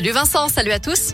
Du Vincent, salut à tous.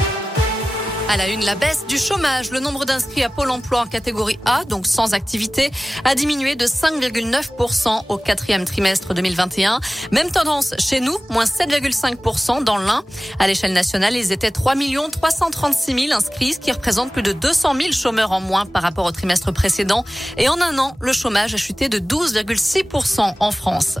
À la une, la baisse du chômage. Le nombre d'inscrits à Pôle emploi en catégorie A, donc sans activité, a diminué de 5,9% au quatrième trimestre 2021. Même tendance chez nous, moins 7,5% dans l'Ain. À l'échelle nationale, ils étaient 3 336 000 inscrits, ce qui représente plus de 200 000 chômeurs en moins par rapport au trimestre précédent. Et en un an, le chômage a chuté de 12,6% en France.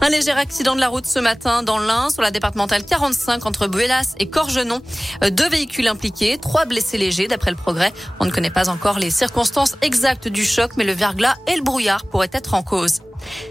Un léger accident de la route ce matin dans l'Ain, sur la départementale 45 entre Buelas et Corgenon. Euh, deux véhicules impliqués, trois blessés légers d'après le progrès. On ne connaît pas encore les circonstances exactes du choc, mais le verglas et le brouillard pourraient être en cause.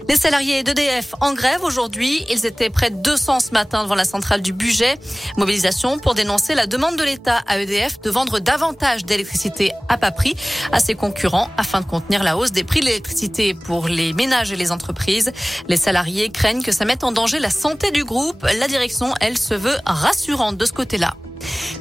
Les salariés d'EDF en grève aujourd'hui. Ils étaient près de 200 ce matin devant la centrale du budget. Mobilisation pour dénoncer la demande de l'État à EDF de vendre davantage d'électricité à bas prix à ses concurrents afin de contenir la hausse des prix de l'électricité pour les ménages et les entreprises. Les salariés craignent que ça mette en danger la santé du groupe. La direction, elle, se veut rassurante de ce côté-là.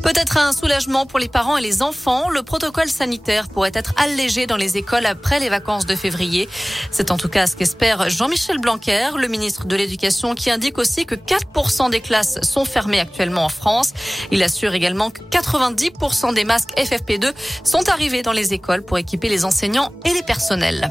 Peut-être un soulagement pour les parents et les enfants. Le protocole sanitaire pourrait être allégé dans les écoles après les vacances de février. C'est en tout cas ce qu'espère Jean-Michel Blanquer, le ministre de l'Éducation, qui indique aussi que 4% des classes sont fermées actuellement en France. Il assure également que 90% des masques FFP2 sont arrivés dans les écoles pour équiper les enseignants et les personnels.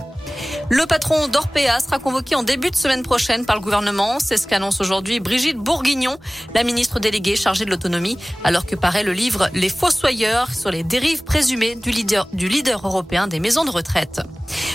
Le patron d'Orpea sera convoqué en début de semaine prochaine par le gouvernement. C'est ce qu'annonce aujourd'hui Brigitte Bourguignon, la ministre déléguée chargée de l'autonomie, alors que paraît le livre Les Fossoyeurs sur les dérives présumées du leader, du européen des maisons de retraite.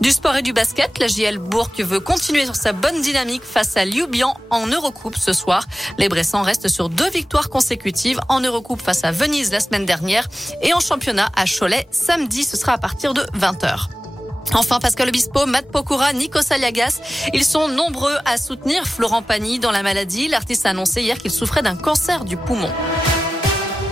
Du sport et du basket, la JL Bourg veut continuer sur sa bonne dynamique face à Liubian en Eurocoupe ce soir. Les Bressans restent sur deux victoires consécutives en Eurocoupe face à Venise la semaine dernière et en championnat à Cholet samedi. Ce sera à partir de 20h. Enfin, Pascal Obispo, Matt Pokora, Nico Saliagas, ils sont nombreux à soutenir Florent Pagny dans la maladie. L'artiste a annoncé hier qu'il souffrait d'un cancer du poumon.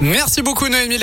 Merci beaucoup Noémie